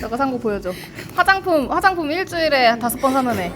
너가 산 거 보여줘. 화장품 화장품 일주일에 다섯 번 사는 애.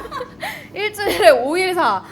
일주일에 5일 사.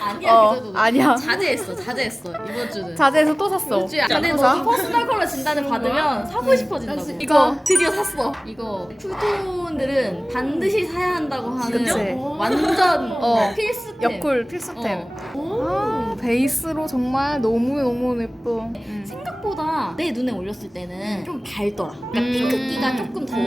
아니야 어, 그 정도. 아니야. 자제했어 자제했어 이번 주는. 자제해서 또 샀어. 이번 주에 근데 또 사? 너 퍼스널 컬러 진단을 받으면 사고 싶어진다고. 진- 이거 드디어 샀어. 이거 쿨톤들은 반드시 사야 한다고 하는 그치. 완전 어. 필수템. 여쿨 필수템. 어. 아, 베이스로 정말 너무 너무 예뻐. 음. 생각보다 내 눈에 올렸을 때는 좀 밝더라. 그러니까 음. 핑크기가 조금 더 음.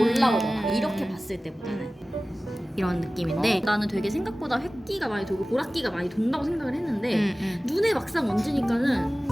올라오더라. 이렇게 봤을 때보다는. 이런 느낌인데 어. 나는 되게 생각보다 획기가 많이 돌고 보랏기가 많이 돈다고 생각을 했는데 음, 음. 눈에 막상 얹으니까는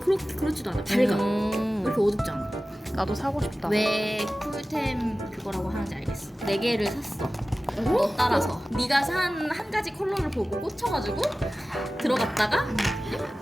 그렇게 그렇지도 않아 밝아 음. 이렇게 어둡지 않아 나도 사고 싶다. 왜 쿨템 그거라고 하는지 알겠어. 네 개를 샀어. 너 따라서. 네가 산 한 가지 컬러를 보고 꽂혀가지고 들어갔다가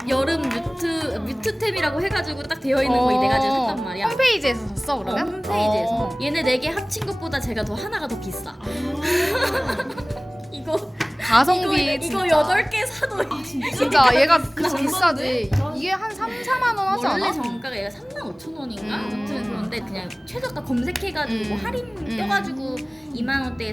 여름 뮤트 뮤트템이라고 해가지고 딱 되어 있는 거이 네 가지를 샀단 말이야. 홈페이지에서 샀어 어, 그러면? 홈페이지에서. 어. 얘네 네 개 합친 것보다 제가 더 하나가 더 비싸. 이거 가성비 이거, 진짜. 이거 여덟 개 사도 진짜 얘가 그치 비싸지. 이게 한 3, 4만 원 하지 원래 않아? 정가가 얘가 3만 5천 원인가? 음. 아무튼 그런데 그냥 최저가 검색해가지고 뭐 음. 할인 음. 껴가지고 2만 원대에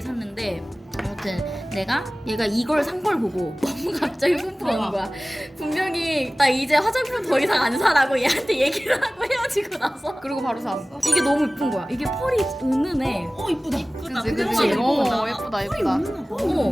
샀는데 아무튼 내가 얘가 이걸 산 걸 보고 너무 갑자기 뿜뿜한 거야. 분명히 나 이제 화장품 더 이상 안 사라고 얘한테 얘기를 하고 헤어지고 나서 그리고 바로 사. 이게 너무 예쁜 거야. 이게 펄이 은은해. 어 이쁘다. 그치 그치. 어 예쁘다 예쁘다. 어.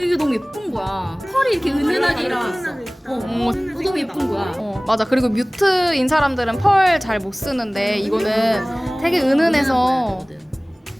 이게 너무 예쁜 거야. 펄이 이렇게 은은하게 이렇게 있어. 어, 어, 어, 너무 예쁜 거야. 어 맞아 그리고 뮤트인 사람들은 펄 잘 못 쓰는데 이거는 되게 은은해서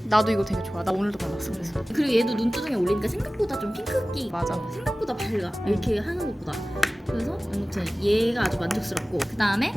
나도 이거 되게 좋아 나 오늘도 발랐어 그래서 그리고 얘도 눈두덩이 올리니까 생각보다 좀 핑크기 맞아. 생각보다 밝아 이렇게 하는 것보다 그래서 아무튼 얘가 아주 만족스럽고 그 다음에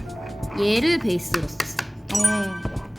얘를 베이스로 썼어 어.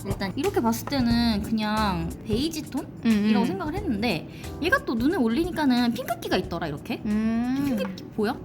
일단 이렇게 봤을 때는 그냥 베이지 톤이라고 음, 생각을 했는데 얘가 또 눈에 올리니까는 핑크기가 있더라 이렇게 음. 핑크기 보여?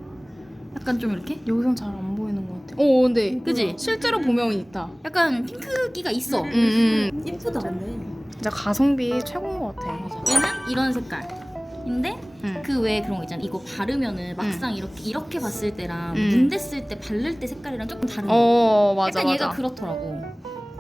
약간 좀 이렇게 여기선 잘 안 보이는 것 같아 어 근데 그지? 실제로 보면 있다 약간 핑크기가 있어 음, 음. 예쁘다 근데. 진짜 가성비 최고인 것 같아 얘는 이런 색깔인데 음. 그 외에 그런 거 있잖아 이거 바르면은 막상 이렇게 이렇게 봤을 때랑 음. 눈 댔을 때 바를 때 색깔이랑 조금 다른 거 어 맞아 약간 맞아 얘가 그렇더라고.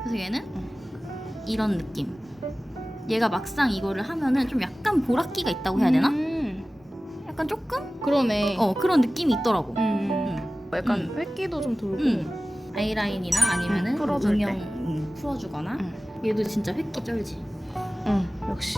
그래서 얘는 이런 느낌. 얘가 막상 이거를 하면은 좀 약간 보랏기가 있다고 해야 되나? 음. 약간 조금? 그러네 어 그런 느낌이 있더라고. 음. 응. 약간 음. 획기도 좀 돌고 응. 아이라인이나 아니면은 음, 풀어줄 음영 때. 음, 풀어주거나 응. 얘도 진짜 획기 쩔지. 응 역시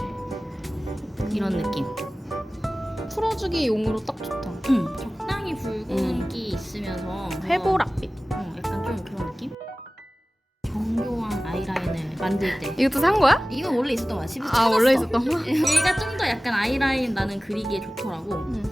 이런 느낌. 풀어주기 용으로 딱 좋다 응. 적당히 붉은기 음. 있으면서 회보랏빛 어, 약간 좀 그런 느낌? 만들 때 이것도 산 거야? 이거 원래 있었던 거야 집에서 아 원래 찾았어. 있었던 거? 얘가 좀 더 약간 아이라인 나는 그리기에 좋더라고. 응.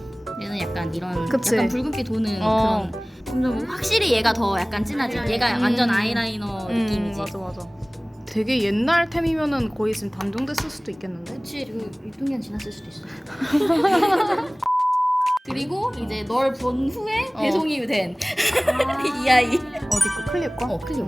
얘는 약간 이런 그치. 약간 붉은기 도는 어. 그런 좀 확실히 얘가 더 약간 진하지. 얘가 음. 완전 아이라이너 음, 느낌이지. 맞아 맞아. 되게 옛날 템이면은 거의 지금 단종됐을 수도 있겠는데? 그치 그 유통기한 지났을 수도 있어. 그리고 이제 널 본 후에 어. 배송이 된 이 아이. 어디 거 클립 거? 어 클립.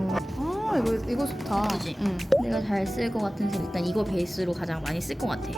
아 이거 이거 좋다. 그치? 응. 내가 잘 쓸 것 같은 색 일단 이거 베이스로 가장 많이 쓸 것 같아.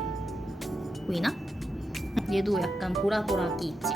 보이나? 얘도 약간 보라보라기 있지.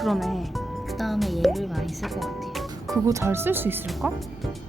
그러네. 그 다음에 얘를 많이 쓸 것 같아. 그거 잘 쓸 수 있을까?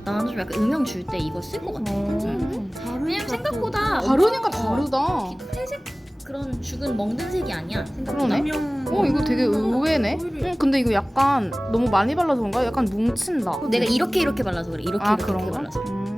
나는 좀 약간 음영 줄 때 이거 쓸 것 같아. 음. 왜냐면 생각보다 다르니까 엄청- 다르다. 어, 회색 그런 죽은 멍든 색이 아니야 생각보다. 그러네. 어 이거 되게 의외네. 응, 근데 이거 약간 너무 많이 발라서 그런가? 약간 뭉친다. 내가 이렇게 이렇게 발라서 그래. 이렇게 아 이렇게, 이렇게 그런가? 발라서. 음.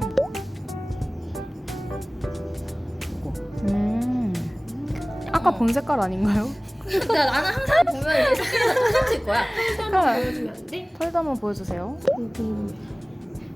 음. 아까 어. 본 색깔 아닌가요? 그러니까 나는 항상 보면 다 똑같을 거야. 색깔. 돼? 펄도 한번 보여주세요.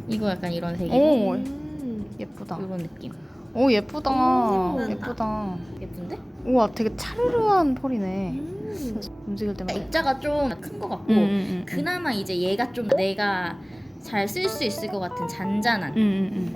이거 약간 이런 색이고 오 음. 예쁘다. 이런 느낌. 오 예쁘다. 오, 예쁘다. 예쁜데? 우와 되게 차르르한 펄이네. 음. 움직일 때마다. 입자가 좀 큰 것 같고 음, 음, 음. 그나마 이제 얘가 좀 내가 잘 쓸 수 있을 것 같은 잔잔한. 음, 음, 음.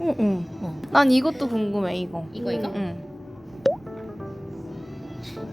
어, 어. 어. 난 이것도 궁금해 이거. 이거 이거? 응.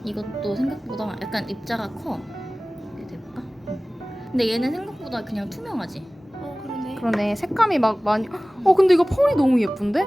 이것도 생각보다 약간 입자가 커. 이렇게 돼볼까? 근데 얘는 생각보다 그냥 투명하지. 어 그러네. 색감이 막 많이. 어 근데 이거 펄이 너무 예쁜데?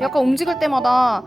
약간 움직일 때마다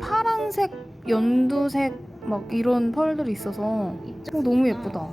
파란색, 연두색 막 이런 펄들이 있어서. 어, 너무 예쁘다.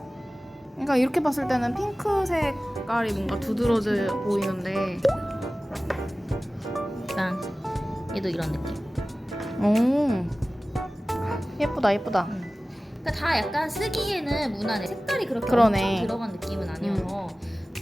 그러니까 이렇게 봤을 때는 핑크 색깔이 뭔가 두드러져 보이는데 약간 얘도 이런 느낌. 오 예쁘다 예쁘다 그러니까 다 약간 쓰기에는 무난해. 색깔이 그렇게 그러네. 엄청 들어간 느낌은 아니어서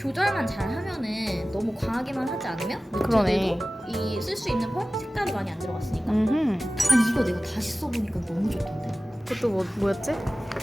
조절만 잘 하면은 너무 과하게만 하지 않으면 그러네. 이쓸 수 있는 펄 색깔이 많이 안 들어갔으니까. 음 아니 이거 내가 다시 써보니까 너무 좋던데. 그것도 뭐, 뭐였지?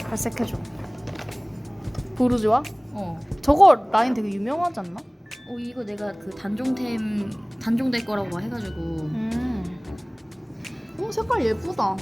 갈색해줘 부르주아? 어. 저거 라인 되게 유명하지 않나? 어 이거 내가 그 단종템 단종될 거라고 해가지고 음. 오 색깔 예쁘다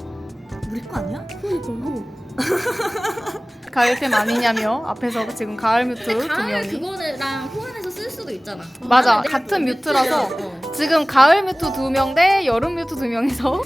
우리 거 아니야? 그러니까 가을템 아니냐며 앞에서 지금 가을 뮤트 두 가을 명이 그거랑 호환해서 쓸 수도 있잖아. 맞아 나는 내가 같은 그 뮤트라서 어. 지금 가을 뮤트 두 명 대 여름 뮤트 두 명이서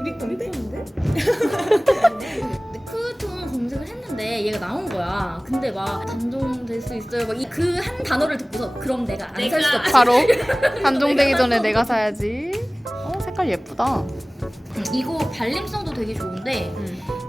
우리 건데? 근데 크톤 검색을 했는데 얘가 나온 거야. 근데 막 단종될 수 있어요. 막그한 단어를 듣고서 그럼 내가 안 살 수 없지. 바로 단종되기 전에 내가 사야지 어 색깔 예쁘다 음, 이거 발림성도 되게 좋은데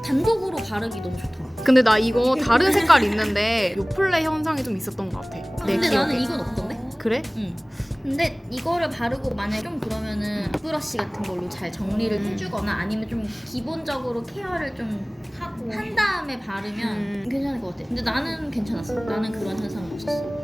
단독으로 바르기 너무 좋더라. 근데 나 이거 다른 색깔 있는데 요플레 현상이 좀 있었던 것 같아 내 근데 기억에 나는 이건 없던데? 그래? 응. 근데 이거를 바르고 만약에 좀 그러면은 브러쉬 같은 걸로 잘 정리를 음. 해주거나 아니면 좀 기본적으로 케어를 좀 하고 한 다음에 바르면 음. 괜찮을 것 같아. 근데 나는 괜찮았어. 나는 그런 현상은 없었어.